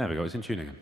There we go, it's in tune again.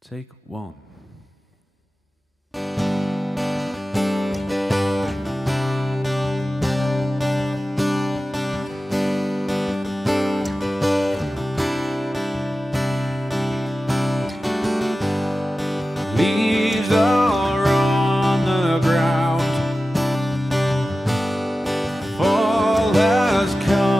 Take one.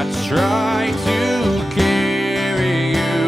I try to carry you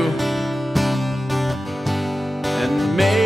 and make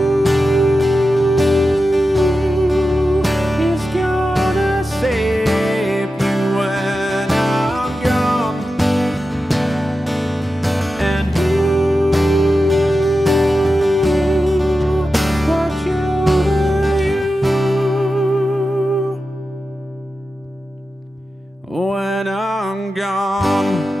long gone.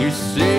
You see.